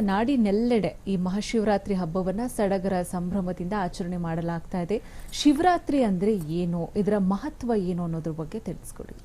ನಾಡಿನೆಲ್ಲೆಡೆ ಈ ಮಹಾಶಿವರಾತ್ರಿ ಹಬ್ಬವನ್ನ ಸಡಗರ ಸಂಭ್ರಮದಿಂದ ಆಚರಣೆ ಮಾಡಲಾಗ್ತಾ ಇದೆ. ಶಿವರಾತ್ರಿ ಅಂದ್ರೆ ಏನು? ಇದರ ಮಹತ್ವ ಏನು ಅನ್ನೋದ್ರ ಬಗ್ಗೆ ತಿಳಿಸ್ಕೊಡಿ.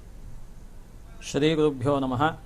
ಶ್ರೀ ಗುರುಭ್ಯೋ ನಮಃ.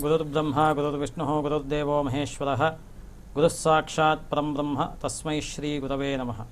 ಗುರುರ್ಬ್ರಹ್ಮ, ಗುರುರ್ವಿಷ್ಣು, ಗುರುರ್ದೇವೋ ಮಹೇಶ್ವರ. ಗುರುಃ ಸಾಕ್ಷಾತ್ ಪರಂ ಬ್ರಹ್ಮ ತಸ್ಮೈ ಶ್ರೀ ಗುರವೇ ನಮಃ.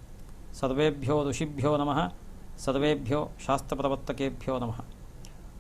ಸರ್ವೇಭ್ಯೋ ಋಷಿಭ್ಯೋ ನಮಃ. ಸರ್ವೇಭ್ಯೋ ಶಾಸ್ತ್ರಪ್ರವರ್ತಕೇಭ್ಯೋ ನಮಃ.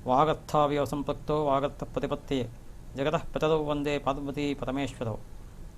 ವಾಗರ್ಥಾವ್ಯವ ಸಂಪೃಕ್ತೋ ವಾಗರ್ಥ ಪ್ರತಿಪತ್ತಿಯೇ ಜಗತಃ ಪಿತರೌ ವಂದೇ ಪಾರ್ವತಿ ಪರಮೇಶ್ವರೌ.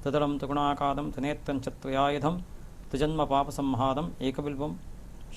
ತದಳಂ ತಗುಣಾಕಾದಂ ತನೇತ್ರಂ ತಜನ್ಮ ಪಾಪಸಂಹಾದಂ ಏಕಬಿಲ್ವಂ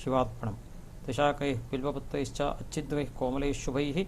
ಶಿವಾರ್ಪಣಂ ತ್ರಿಶಾಕೈಃ ಬಿಲ್ವಪತ್ರೈಶ್ಚ ಅಚ್ಛಿದ್ರೈಃ ಕೋಮಲೈಃ ಶುಭೈಃ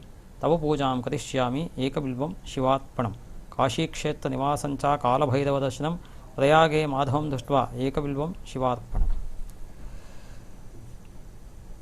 ತವ ಪೂಜಾಂ ಕರಿಷ್ಯಾಮಿ ಏಕಬಿಲ್ವಂ ಶಿವಾರ್ಪಣಂ ಕಾಶೀಕ್ಷೇತ್ರನಿವಾಸಂಚ ಕಾಲಭೈರವದರ್ಶನಂ ಪ್ರಯಾಗೆ ಮಾಧವಂ ದೃಷ್ಟ್ವಾ ಏಕಬಿಲ್ವಂ ಶಿವಾರ್ಪಣಂ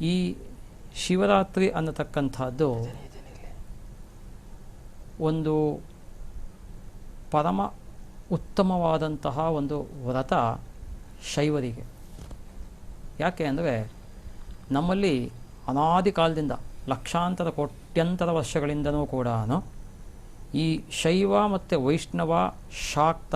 ಈ ಶಿವರಾತ್ರಿ ಅನ್ನತಕ್ಕಂಥದ್ದು ಒಂದು ಪರಮ ಉತ್ತಮವಾದಂತಹ ಒಂದು ವ್ರತ ಶೈವರಿಗೆ. ಯಾಕೆ ಅಂದರೆ ನಮ್ಮಲ್ಲಿ ಅನಾದಿ ಕಾಲದಿಂದ ಲಕ್ಷಾಂತರ ಕೋಟ್ಯಂತರ ವರ್ಷಗಳಿಂದನೂ ಕೂಡ ಈ ಶೈವ ಮತ್ತು ವೈಷ್ಣವ, ಶಾಕ್ತ,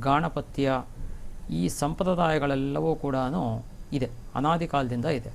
ಗಾಣಪತ್ಯ ಈ ಸಂಪ್ರದಾಯಗಳೆಲ್ಲವೂ ಕೂಡ ಇದೆ. ಅನಾದಿ ಕಾಲದಿಂದ ಇದೆ.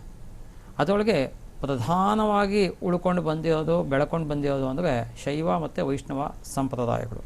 ಅದರೊಳಗೆ ಪ್ರಧಾನವಾಗಿ ಉಳ್ಕೊಂಡು ಬಂದಿರೋದು, ಬೆಳ್ಕೊಂಡು ಬಂದಿರೋದು ಅಂದರೆ ಶೈವ ಮತ್ತು ವೈಷ್ಣವ ಸಂಪ್ರದಾಯಗಳು.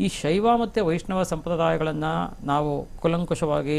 ಈ ಶೈವ ಮತ್ತು ವೈಷ್ಣವ ಸಂಪ್ರದಾಯಗಳನ್ನು ನಾವು ಕುಲಂಕುಷವಾಗಿ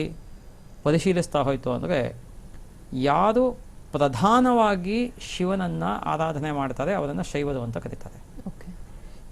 ಪರಿಶೀಲಿಸ್ತಾ ಹೋಯಿತು ಅಂದರೆ ಯಾರು ಪ್ರಧಾನವಾಗಿ ಶಿವನನ್ನು ಆರಾಧನೆ ಮಾಡ್ತಾರೆ ಅವರನ್ನು ಶೈವರು ಅಂತ ಕರೀತಾರೆ. ಓಕೆ.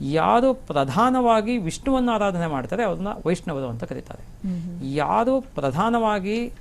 ಯಾರು ಪ್ರಧಾನವಾಗಿ ವಿಷ್ಣುವನ್ನು ಆರಾಧನೆ ಮಾಡ್ತಾರೆ ಅವ್ರನ್ನ ವೈಷ್ಣವರು ಅಂತ ಕರೀತಾರೆ. ಯಾರು ಪ್ರಧಾನವಾಗಿ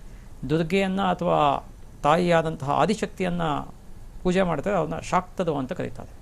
ದುರ್ಗೆಯನ್ನು ಅಥವಾ ತಾಯಿಯಾದಂತಹ ಆದಿಶಕ್ತಿಯನ್ನು ಪೂಜೆ ಮಾಡ್ತಾರೆ ಅವ್ರನ್ನ ಶಾಕ್ತರು ಅಂತ ಕರೀತಾರೆ.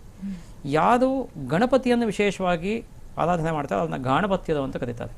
ಯಾರು ಗಣಪತಿಯನ್ನು ವಿಶೇಷವಾಗಿ ಆರಾಧನೆ ಮಾಡ್ತಾರೆ ಅವ್ರನ್ನ ಗಾಣಪತ್ಯರು ಅಂತ ಕರೀತಾರೆ.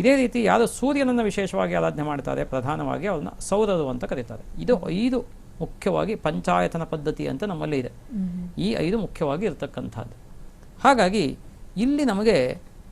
ಇದೇ ರೀತಿ ಯಾರು ಸೂರ್ಯನನ್ನು ವಿಶೇಷವಾಗಿ ಆರಾಧನೆ ಮಾಡ್ತಾರೆ ಪ್ರಧಾನವಾಗಿ ಅವ್ರನ್ನ ಸೌರರು ಅಂತ ಕರೀತಾರೆ. ಇದು ಐದು ಮುಖ್ಯವಾಗಿ ಪಂಚಾಯತನ ಪದ್ಧತಿ ಅಂತ ನಮ್ಮಲ್ಲಿ ಇದೆ. ಈ ಐದು ಮುಖ್ಯವಾಗಿ ಇರತಕ್ಕಂಥದ್ದು. ಹಾಗಾಗಿ ಇಲ್ಲಿ ನಮಗೆ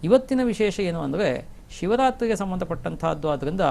ಇವತ್ತಿನ ವಿಶೇಷ ಏನು ಅಂದರೆ ಶಿವರಾತ್ರಿಗೆ ಸಂಬಂಧಪಟ್ಟಂತಹದ್ದು ಆದ್ದರಿಂದ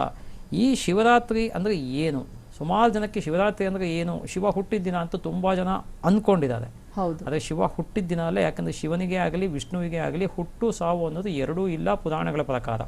ಈ ಶಿವರಾತ್ರಿ ಅಂದರೆ ಏನು? ಸುಮಾರು ಜನಕ್ಕೆ ಶಿವರಾತ್ರಿ ಅಂದರೆ ಏನು? ಶಿವ ಹುಟ್ಟಿದ ದಿನ ಅಂತ ತುಂಬ ಜನ ಅಂದ್ಕೊಂಡಿದ್ದಾರೆ. ಹೌದು. ಆದರೆ ಶಿವ ಹುಟ್ಟಿದ ದಿನ ಅಲ್ಲ ಯಾಕಂದರೆ ಶಿವನಿಗೆ ಆಗಲಿ ವಿಷ್ಣುವಿಗೆ ಆಗಲಿ ಹುಟ್ಟು ಸಾವು ಅನ್ನೋದು ಎರಡೂ ಇಲ್ಲ ಪುರಾಣಗಳ ಪ್ರಕಾರ.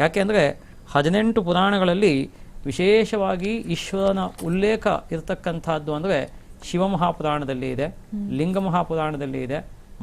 ಯಾಕೆ ಯಾಕೆಂದರೆ ಹದಿನೆಂಟು ಪುರಾಣಗಳಲ್ಲಿ ವಿಶೇಷವಾಗಿ ಈಶ್ವರನ ಉಲ್ಲೇಖ ಇರತಕ್ಕಂಥದ್ದು ಅಂದರೆ ಶಿವಮಹಾಪುರಾಣದಲ್ಲಿ ಇದೆ ಲಿಂಗ ಮಹಾಪುರಾಣದಲ್ಲಿ ಇದೆ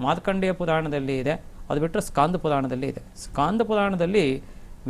ಮಾರ್ಕಂಡೇಯ ಪುರಾಣದಲ್ಲಿ ಇದೆ ಅದು ಬಿಟ್ಟರೆ ಸ್ಕಾಂದ ಪುರಾಣದಲ್ಲಿ ಇದೆ. ಸ್ಕಾಂದ ಪುರಾಣದಲ್ಲಿ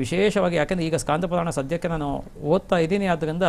ವಿಶೇಷವಾಗಿ ಯಾಕೆಂದರೆ ಈಗ ಸ್ಕಾಂದ ಪುರಾಣ ಸದ್ಯಕ್ಕೆ ನಾನು ಓದ್ತಾ ಇದ್ದೀನಿ ಆದ್ದರಿಂದ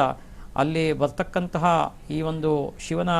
ಅಲ್ಲಿ ಬರ್ತಕ್ಕಂತಹ ಈ ಒಂದು ಶಿವನ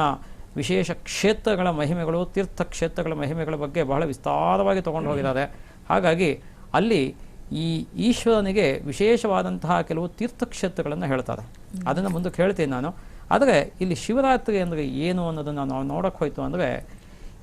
ವಿಶೇಷ ಕ್ಷೇತ್ರಗಳ ಮಹಿಮೆಗಳು ತೀರ್ಥಕ್ಷೇತ್ರಗಳ ಮಹಿಮೆಗಳ ಬಗ್ಗೆ ಬಹಳ ವಿಸ್ತಾರವಾಗಿ ತಗೊಂಡು ಹೋಗಿದ್ದಾರೆ. ಹಾಗಾಗಿ ಅಲ್ಲಿ ಈ ಈಶ್ವರನಿಗೆ ವಿಶೇಷವಾದಂತಹ ಕೆಲವು ತೀರ್ಥಕ್ಷೇತ್ರಗಳನ್ನು ಹೇಳ್ತಾರೆ. ಅದನ್ನು ಮುಂದಕ್ಕೆ ಹೇಳ್ತೀನಿ ನಾನು. ಆದರೆ ಇಲ್ಲಿ ಶಿವರಾತ್ರಿ ಅಂದರೆ ಏನು ಅನ್ನೋದನ್ನು ನಾವು ನೋಡೋಕ್ಕೆ ಹೋಯಿತು ಅಂದರೆ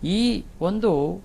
ಈ ಒಂದು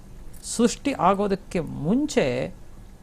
ಸೃಷ್ಟಿ ಆಗೋದಕ್ಕೆ ಮುಂಚೆ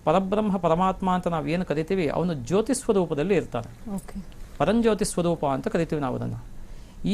ಪರಬ್ರಹ್ಮ ಪರಮಾತ್ಮ ಅಂತ ನಾವು ಏನು ಕರಿತೀವಿ ಅವನು ಜ್ಯೋತಿ ಸ್ವರೂಪದಲ್ಲಿ ಇರ್ತಾನೆ. ಓಕೆ. ಪರಂಜ್ಯೋತಿ ಸ್ವರೂಪ ಅಂತ ಕರಿತೀವಿ ನಾವು ಅದನ್ನು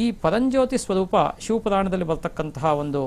ಈ ಪರಂಜ್ಯೋತಿ ಸ್ವರೂಪ ಶಿವಪುರಾಣದಲ್ಲಿ ಬರ್ತಕ್ಕಂತಹ ಒಂದು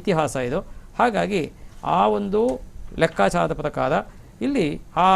ಇತಿಹಾಸ ಇದು. ಹಾಗಾಗಿ ಆ ಒಂದು ಲೆಕ್ಕಾಚಾರದ ಪ್ರಕಾರ ಇಲ್ಲಿ ಆ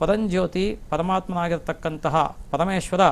ಪರಂಜ್ಯೋತಿ ಪರಮಾತ್ಮನಾಗಿರ್ತಕ್ಕಂತಹ ಪರಮೇಶ್ವರ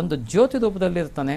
ಒಂದು ಜ್ಯೋತಿ ರೂಪದಲ್ಲಿರ್ತಾನೆ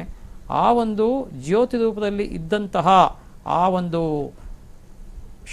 ಆ ಒಂದು ಜ್ಯೋತಿ ರೂಪದಲ್ಲಿ ಇದ್ದಂತಹ ಆ ಒಂದು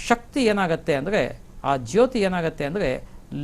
ಶಕ್ತಿ ಏನಾಗತ್ತೆ ಅಂದರೆ ಆ ಜ್ಯೋತಿ ಏನಾಗತ್ತೆ ಅಂದರೆ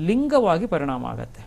ಲಿಂಗವಾಗಿ ಪರಿಣಾಮ ಆಗತ್ತೆ.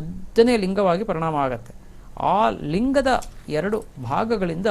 ಉದ್ದನೇ ಲಿಂಗವಾಗಿ ಪರಿಣಾಮ ಆಗತ್ತೆ. ಆ ಲಿಂಗದ ಎರಡು ಭಾಗಗಳಿಂದ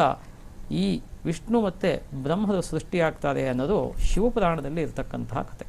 ಈ ವಿಷ್ಣು ಮತ್ತು ಬ್ರಹ್ಮದ ಸೃಷ್ಟಿಯಾಗ್ತಾರೆ ಅನ್ನೋದು ಶಿವಪುರಾಣದಲ್ಲಿ ಇರತಕ್ಕಂತಹ ಕತೆ.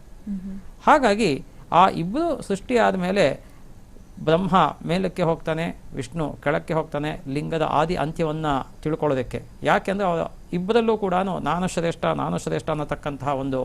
ಹಾಗಾಗಿ ಆ ಇಬ್ಬರು ಸೃಷ್ಟಿಯಾದ ಮೇಲೆ ಬ್ರಹ್ಮ ಮೇಲಕ್ಕೆ ಹೋಗ್ತಾನೆ, ವಿಷ್ಣು ಕೆಳಕ್ಕೆ ಹೋಗ್ತಾನೆ, ಲಿಂಗದ ಆದಿ ಅಂತ್ಯವನ್ನು ತಿಳ್ಕೊಳ್ಳೋದಕ್ಕೆ. ಯಾಕೆಂದರೆ ಅವರ ಇಬ್ಬರಲ್ಲೂ ಕೂಡ ನಾನು ಶ್ರೇಷ್ಠ ನಾನು ಶ್ರೇಷ್ಠ ಅನ್ನತಕ್ಕಂತಹ ಒಂದು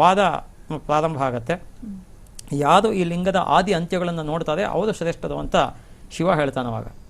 ವಾದ ಪ್ರಾರಂಭ ಆಗತ್ತೆ. ಯಾರು ಈ ಲಿಂಗದ ಆದಿ ಅಂತ್ಯಗಳನ್ನು ನೋಡ್ತಾರೆ, ಅವರು ಶ್ರೇಷ್ಠರು ಅಂತ ಶಿವ ಹೇಳ್ತಾನೆ ಅವಾಗ ಓಕೆ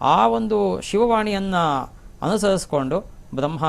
ಆ ಒಂದು ಶಿವವಾಣಿಯನ್ನು ಅನುಸರಿಸಿಕೊಂಡು ಬ್ರಹ್ಮ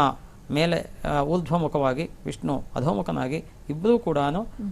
ಮೇಲೆ ಊರ್ಧ್ವಮುಖವಾಗಿ ವಿಷ್ಣು ಅಧೋಮುಖನಾಗಿ ಇಬ್ಬರೂ ಕೂಡ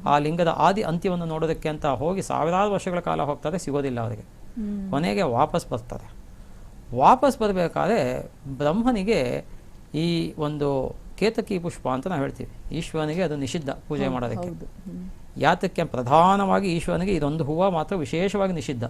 ಆ ಲಿಂಗದ ಆದಿ ಅಂತ್ಯವನ್ನು ನೋಡೋದಕ್ಕೆ ಅಂತ ಹೋಗಿ ಸಾವಿರಾರು ವರ್ಷಗಳ ಕಾಲ ಹೋಗ್ತಾರೆ ಸಿಗೋದಿಲ್ಲ ಅವರಿಗೆ. ಕೊನೆಗೆ ವಾಪಸ್ ಬರ್ತಾರೆ ವಾಪಸ್ ಬರಬೇಕಾದ್ರೆ ಬ್ರಹ್ಮನಿಗೆ ಈ ಒಂದು ಕೇತಕಿ ಪುಷ್ಪ ಅಂತ ನಾವು ಹೇಳ್ತೀವಿ. ಈಶ್ವರನಿಗೆ ಅದು ನಿಷಿದ್ಧ ಪೂಜೆ ಮಾಡೋದಕ್ಕೆ. ಯಾತಕ್ಕೆ ಪ್ರಧಾನವಾಗಿ ಈಶ್ವರನಿಗೆ ಇದೊಂದು ಹೂವು ಮಾತ್ರ ವಿಶೇಷವಾಗಿ ನಿಷಿದ್ಧ.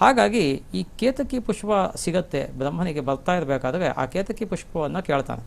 ಹಾಗಾಗಿ ಈ ಕೇತಕಿ ಪುಷ್ಪ ಸಿಗತ್ತೆ ಬ್ರಹ್ಮನಿಗೆ ಬರ್ತಾ ಇರಬೇಕಾದ್ರೆ ಆ ಕೇತಕಿ ಪುಷ್ಪವನ್ನು ಕೇಳ್ತಾನೆ.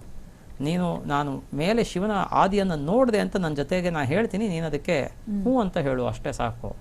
ನೀನು ನಾನು ಮೇಲೆ ಶಿವನ ಆದಿಯನ್ನು ನೋಡಿದೆ ಅಂತ ನನ್ನ ಜೊತೆಗೆ ನಾನು ಹೇಳ್ತೀನಿ ನೀನು ಅದಕ್ಕೆ ಹ್ಞೂ ಅಂತ ಹೇಳು ಅಷ್ಟೇ ಸಾಕು.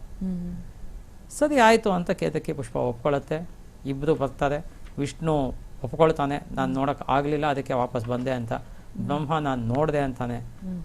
ಸರಿ ಆಯಿತು ಅಂತ ಕೇತಕಿ ಪುಷ್ಪ ಒಪ್ಕೊಳ್ಳುತ್ತೆ. ಇಬ್ಬರು ಬರ್ತಾರೆ. ವಿಷ್ಣು ಒಪ್ಕೊಳ್ತಾನೆ ನಾನು ನೋಡೋಕೆ ಆಗಲಿಲ್ಲ ಅದಕ್ಕೆ ವಾಪಸ್ ಬಂದೆ ಅಂತ. ಬ್ರಹ್ಮ ನಾನು ನೋಡಿದೆ ಅಂತಾನೆ.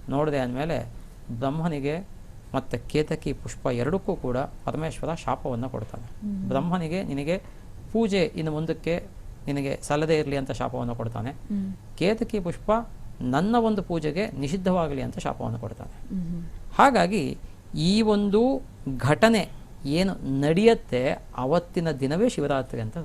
ನೋಡಿದೆ ಅಂದಮೇಲೆ ಬ್ರಹ್ಮನಿಗೆ ಮತ್ತು ಕೇತಕಿ ಪುಷ್ಪ ಎರಡಕ್ಕೂ ಕೂಡ ಪರಮೇಶ್ವರ ಶಾಪವನ್ನು ಕೊಡ್ತಾನೆ. ಬ್ರಹ್ಮನಿಗೆ ನಿನಗೆ ಪೂಜೆ ಇನ್ನು ಮುಂದಕ್ಕೆ ನಿನಗೆ ಸಲ್ಲದೇ ಇರಲಿ ಅಂತ ಶಾಪವನ್ನು ಕೊಡ್ತಾನೆ. ಕೇತಕಿ ಪುಷ್ಪ ನನ್ನ ಒಂದು ಪೂಜೆಗೆ ನಿಷಿದ್ಧವಾಗಲಿ ಅಂತ ಶಾಪವನ್ನು ಕೊಡ್ತಾನೆ. ಹಾಗಾಗಿ ಈ ಒಂದು ಘಟನೆ ಏನು ನಡೆಯುತ್ತೆ ಅವತ್ತಿನ ದಿನವೇ ಶಿವರಾತ್ರಿ ಅಂತ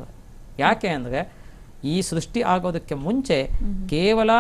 ಯಾಕೆ ಅಂದರೆ ಈ ಸೃಷ್ಟಿ ಆಗೋದಕ್ಕೆ ಮುಂಚೆ ಕೇವಲ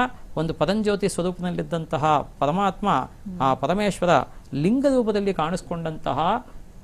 ಒಂದು ಪರಂಜ್ಯೋತಿ ಸ್ವರೂಪದಲ್ಲಿದ್ದಂತಹ ಪರಮಾತ್ಮ ಆ ಪರಮೇಶ್ವರ ಲಿಂಗ ರೂಪದಲ್ಲಿ ಕಾಣಿಸ್ಕೊಂಡಂತಹ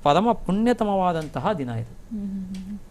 ಪರಮ ಪುಣ್ಯತಮವಾದಂತಹ ದಿನ ಇದು.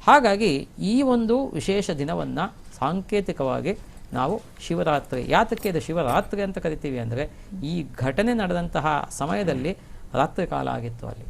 ಹಾಗಾಗಿ ಈ ಒಂದು ವಿಶೇಷ ದಿನವನ್ನು ಸಾಂಕೇತಿಕವಾಗಿ ನಾವು ಶಿವರಾತ್ರಿ ಯಾತಕ್ಕೆ ಇದು ಶಿವರಾತ್ರಿ ಅಂತ ಕರಿತೀವಿ ಅಂದರೆ ಈ ಘಟನೆ ನಡೆದಂತಹ ಸಮಯದಲ್ಲಿ ರಾತ್ರಿ ಕಾಲ ಆಗಿತ್ತು ಅಲ್ಲಿ.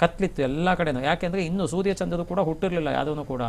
ಕತ್ಲಿತ್ತು ಎಲ್ಲ ಕಡೆನೂ. ಯಾಕೆಂದರೆ ಇನ್ನು ಸೂರ್ಯಚಂದ್ರರು ಕೂಡ ಹುಟ್ಟಿರಲಿಲ್ಲ ಯಾವುದೂ ಕೂಡ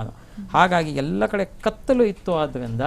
ಹಾಗಾಗಿ ಎಲ್ಲ ಕಡೆ ಕತ್ತಲು ಇತ್ತು ಆದ್ದರಿಂದ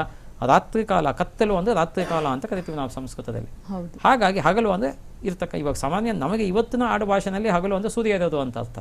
ರಾತ್ರಿ ಕಾಲ ಕತ್ತಲು ಅಂದರೆ ರಾತ್ರಿ ಕಾಲ ಅಂತ ಕರಿತೀವಿ ನಾವು ಸಂಸ್ಕೃತದಲ್ಲಿ. ಹಾಗಾಗಿ ಹಗಲು ಅಂದರೆ ಇರ್ತಕ್ಕ ಇವಾಗ ಸಾಮಾನ್ಯ ನಮಗೆ ಇವತ್ತಿನ ಆಡು ಭಾಷೆನಲ್ಲಿ ಹಗಲು ಅಂದರೆ ಸೂರ್ಯ ಇರೋದು ಅಂತ ಅರ್ಥ.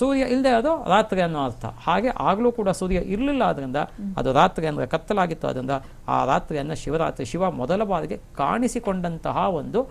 ಸೂರ್ಯ ಇಲ್ಲದೆ ಅದು ರಾತ್ರಿ ಅನ್ನೋ ಅರ್ಥ. ಹಾಗೆ ಆಗಲೂ ಕೂಡ ಸೂರ್ಯ ಇರಲಿಲ್ಲ ಆದ್ದರಿಂದ ಅದು ರಾತ್ರಿ ಅಂದರೆ ಕತ್ತಲಾಗಿತ್ತು ಅದರಿಂದ ಆ ರಾತ್ರಿಯನ್ನು ಶಿವರಾತ್ರಿ ಶಿವ ಮೊದಲ ಬಾರಿಗೆ ಕಾಣಿಸಿಕೊಂಡಂತಹ ಒಂದು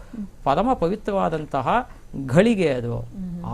ಪರಮ ಪವಿತ್ರವಾದಂತಹ ಘಳಿಗೆ ಅದು.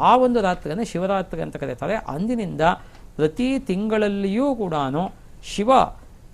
ಆ ಒಂದು ರಾತ್ರಿಯನ್ನು ಶಿವರಾತ್ರಿ ಅಂತ ಕರೀತಾರೆ. ಅಂದಿನಿಂದ ಪ್ರತಿ ತಿಂಗಳಲ್ಲಿಯೂ ಕೂಡ ಶಿವ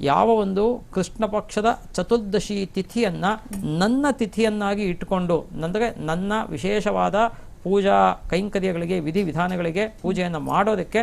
ಯಾವ ಒಂದು ಕೃಷ್ಣ ಪಕ್ಷದ ಚತುರ್ದಶಿ ತಿಥಿಯನ್ನು ನನ್ನ ತಿಥಿಯನ್ನಾಗಿ ಇಟ್ಟುಕೊಂಡು ಅಂದರೆ ನನ್ನ ವಿಶೇಷವಾದ ಪೂಜಾ ಕೈಂಕರ್ಯಗಳಿಗೆ ವಿಧಿವಿಧಾನಗಳಿಗೆ ಪೂಜೆಯನ್ನು ಮಾಡೋದಕ್ಕೆ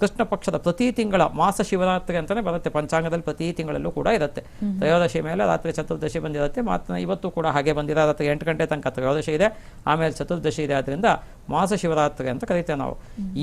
ಕೃಷ್ಣ ಪಕ್ಷದ ಪ್ರತಿ ತಿಂಗಳ ಮಾಸ ಶಿವರಾತ್ರಿ ಅಂತಲೇ ಬರುತ್ತೆ. ಪಂಚಾಂಗದಲ್ಲಿ ಪ್ರತಿ ತಿಂಗಳಲ್ಲೂ ಕೂಡ ಇರುತ್ತೆ. ತ್ರಯೋದಶಿ ಮೇಲೆ ರಾತ್ರಿ ಚತುರ್ದಶಿ ಬಂದಿರುತ್ತೆ. ಮಾತ್ರ ಇವತ್ತು ಕೂಡ ಹಾಗೆ ಬಂದಿರೋ ರಾತ್ರಿ ಎಂಟು ಗಂಟೆ ತನಕ ತ್ರಯೋದಶಿ ಇದೆ. ಆಮೇಲೆ ಚತುರ್ದಶಿ ಇದೆ. ಆದ್ದರಿಂದ ಮಾಸ ಶಿವರಾತ್ರಿ ಅಂತ ಕರಿತೇವೆ ನಾವು.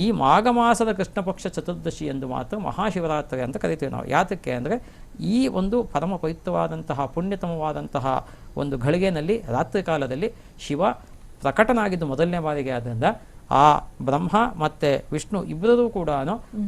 ಈ ಮಾಘ ಮಾಸದ ಕೃಷ್ಣ ಪಕ್ಷ ಚತುರ್ದಶಿ ಎಂದು ಮಾತ್ರ ಮಹಾಶಿವರಾತ್ರಿ ಅಂತ ಕರಿತೀವಿ ನಾವು. ಯಾತಕ್ಕೆ ಅಂದರೆ ಈ ಒಂದು ಪರಮ ಪವಿತ್ರವಾದಂತಹ ಪುಣ್ಯತಮವಾದಂತಹ ಒಂದು ಘಳಿಗೆನಲ್ಲಿ ರಾತ್ರಿ ಕಾಲದಲ್ಲಿ ಶಿವ ಪ್ರಕಟನಾಗಿದ್ದು ಮೊದಲನೇ ಬಾರಿಗೆ. ಆದ್ದರಿಂದ ಆ ಬ್ರಹ್ಮ ಮತ್ತೆ ವಿಷ್ಣು ಇಬ್ಬರೂ ಕೂಡ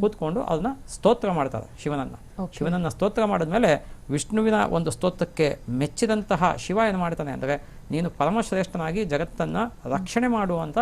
ಕೂತ್ಕೊಂಡು ಅದನ್ನ ಸ್ತೋತ್ರ ಮಾಡ್ತಾರೆ ಶಿವನನ್ನ. ಶಿವನನ್ನ ಸ್ತೋತ್ರ ಮಾಡಿದ್ಮೇಲೆ ವಿಷ್ಣುವಿನ ಒಂದು ಸ್ತೋತ್ರಕ್ಕೆ ಮೆಚ್ಚಿದಂತಹ ಶಿವ ಏನು ಮಾಡ್ತಾನೆ ಅಂದರೆ ನೀನು ಪರಮಶ್ರೇಷ್ಠನಾಗಿ ಜಗತ್ತನ್ನ ರಕ್ಷಣೆ ಮಾಡುವಂತ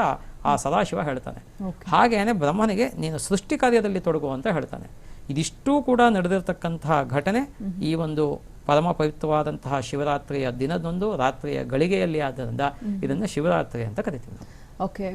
ಆ ಸದಾಶಿವ ಹೇಳ್ತಾನೆ. ಹಾಗೇನೆ ಬ್ರಹ್ಮನಿಗೆ ನೀನು ಸೃಷ್ಟಿ ಕಾರ್ಯದಲ್ಲಿ ತೊಡಗು ಅಂತ ಹೇಳ್ತಾನೆ. ಇದಿಷ್ಟೂ ಕೂಡ ನಡೆದಿರತಕ್ಕಂತಹ ಘಟನೆ ಈ ಒಂದು ಪರಮ ಪವಿತ್ರವಾದಂತಹ ಶಿವರಾತ್ರಿಯ ದಿನದೊಂದು ರಾತ್ರಿಯ ಗಳಿಗೆಯಲ್ಲಿ ಆದ್ದರಿಂದ ಇದನ್ನ ಶಿವರಾತ್ರಿ ಅಂತ ಕರಿತೀವಿ ಓಕೆ.